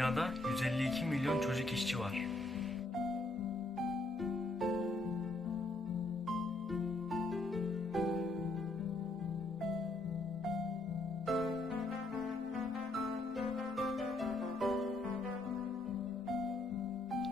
Dünyada 152 milyon çocuk işçi var.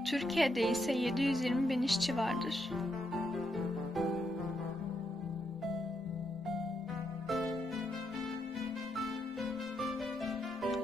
Türkiye'de ise 720 bin işçi vardır.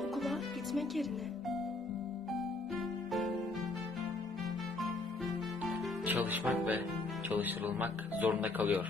Okula gitmek yerine çalışmak ve çalıştırılmak zorunda kalıyor.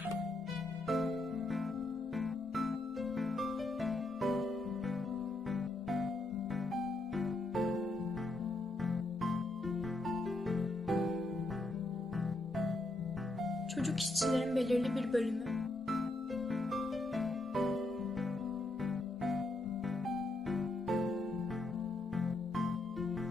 çocuk işçilerin belirli bir bölümü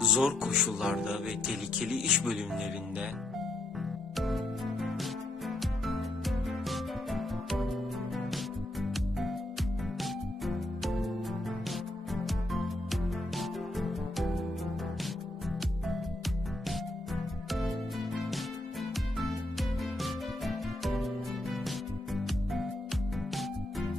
Zor koşullarda ve tehlikeli iş bölümlerinde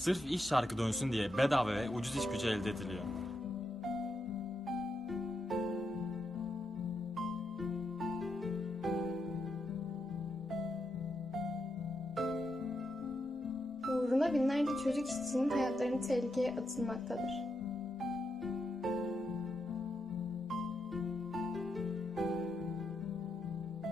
Sırf iş şarkı dönsün diye bedava ve ucuz iş gücü elde ediliyor. Uğruna binlerce çocuk işçinin hayatlarını tehlikeye atılmaktadır.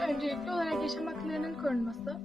Öncelikli olarak yaşam haklarının korunması,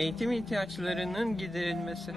Eğitim ihtiyaçlarının giderilmesi.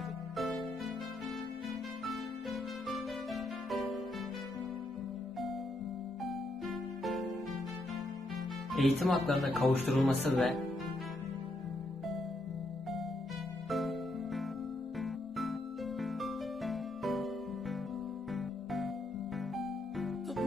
Eğitim haklarına kavuşturulması ve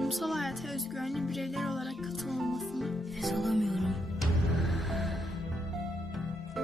Toplumsal hayata özgüvenli bireyler olarak katılılmasını Nefes alamıyorum.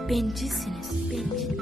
Bencilsiniz. Bencil.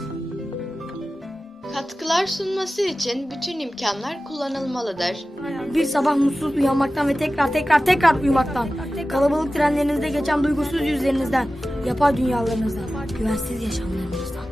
Katkılar sunması için bütün imkanlar kullanılmalıdır. Bir sabah mutsuz uyanmaktan ve tekrar tekrar tekrar uyumaktan, kalabalık trenlerinizde geçen duygusuz yüzlerinizden, yapay dünyalarınızdan, güvensiz yaşamlarınızdan,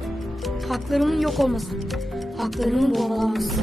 haklarımın yok olması, haklarımın bombalanması,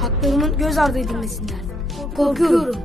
haklarımın göz ardı edilmesinden korkuyorum.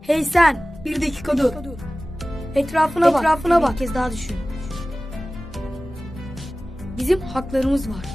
Hey sen, bir dakika dur. Etrafına bak, etrafına bak. Bir kez daha düşün. Bizim haklarımız var.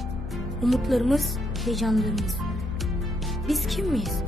Umutlarımız, heyecanlarımız. Biz kim miyiz?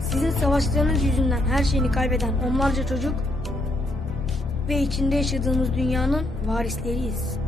Sizin savaşlarınız yüzünden her şeyini kaybeden onlarca çocuk ve içinde yaşadığımız dünyanın varisleriyiz.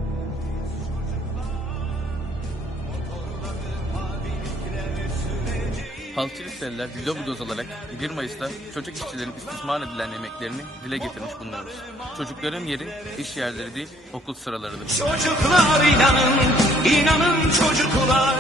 Halkçı listeler Bilobudoz olarak 1 Mayıs'ta çocuk işçilerin istismar edilen emeklerini dile getirmiş bulunuyoruz. Çocukların yeri iş yerleri değil okul sıralarıdır. Çocuklar inanın, inanın çocuklar